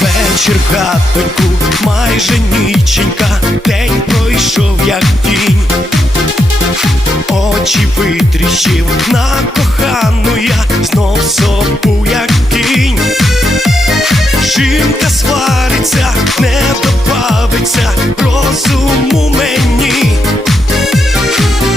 Вечір хатоньку, майже ніченька, день пройшов як тінь. Очі витріщив на кохану я, знов добавиться розуму мені.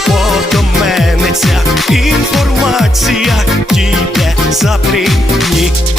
Подомениться інформація дійде за три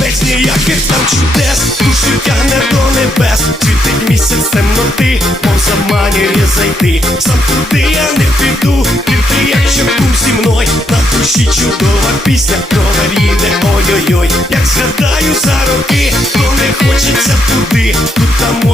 Без ніяких там чудес, душу тягне до небес. Світить місяць темноти, мов заманює зайти. Сам туди я не піду, тільки якщо був зі мною. На душі чудова пісня, ровер їде ой-ой-ой Як згадаю за роки, то не хочеться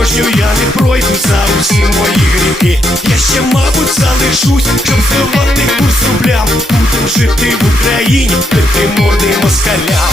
туди я не пройду за усі мої гріхи. Я ще, мабуть, залишусь, щоб збивати курс рублям. Будем жити в Україні, пити морди москалям